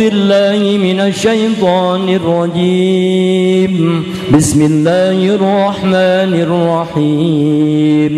بالله من الشيطان الرجيم. بسم الله الرحمن الرحيم.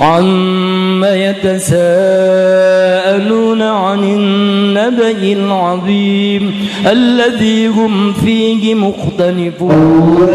عما يتساءلون عن النبأ العظيم الذي هم فيه مختلفون.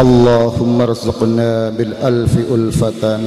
اللهم ارزقنا بالألف ألفة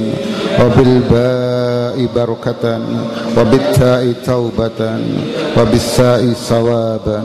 وبالباء بركة وبالتاء توبة وبالساء ثوابا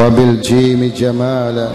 وبالجيم جمالا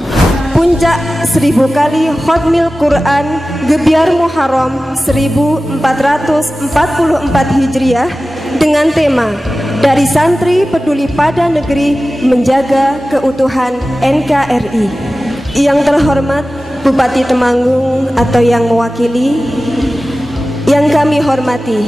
Puncak seribu kali Khotmil Quran Gebiar Muharram 1444 Hijriah dengan tema dari santri peduli pada negeri menjaga keutuhan NKRI. Yang terhormat Bupati Temanggung atau yang mewakili Yang kami hormati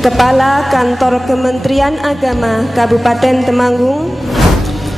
Kepala Kantor Kementerian Agama Kabupaten Temanggung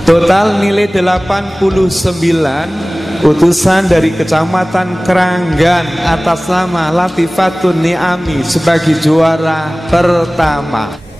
Total nilai 89 utusan dari Kecamatan Keranggan atas nama Latifatun Niami sebagai juara pertama.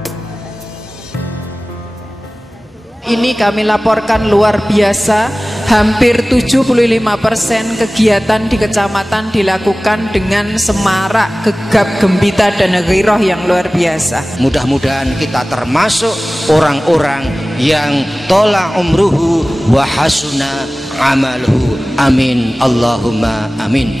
Ini kami laporkan luar biasa. Hampir 75% kegiatan di kecamatan dilakukan dengan semarak, gegap, gembita, dan giroh yang luar biasa. Mudah-mudahan kita termasuk orang-orang yang tolak umruhu wa hasuna amaluhu. Amin. Allahumma amin.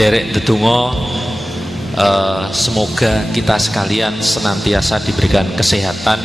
Derek Dedungo uh, Semoga kita sekalian senantiasa diberikan kesehatan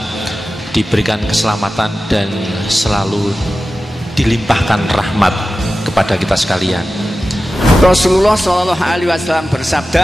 diberikan keselamatan dan selalu dilimpahkan rahmat kepada kita sekalian. Rasulullah Shallallahu Alaihi Wasallam bersabda,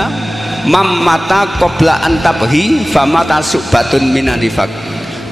"Mam mata qabla antabhi, famata subatun minanifak."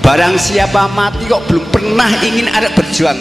Barang siapa mati kok belum pernah ingin ada berjuang,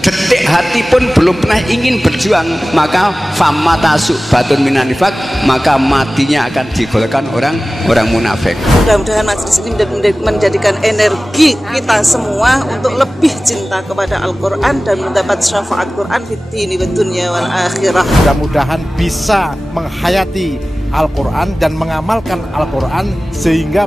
detik hati pun belum pernah ingin berjuang. Maka famata batun minanifak maka matinya akan digolkan orang orang munafik. Mudah-mudahan majelis ini menjadikan energi kita semua untuk lebih cinta kepada Al-Quran dan mendapat syafaat Quran fitini dunia wal akhirah. Mudah-mudahan bisa menghayati Al-Quran dan mengamalkan Al-Quran sehingga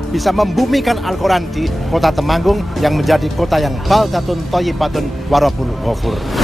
bisa membumikan Al-Quran di kota Temanggung yang menjadi kota yang baldatun toyibatun warabul ghafur.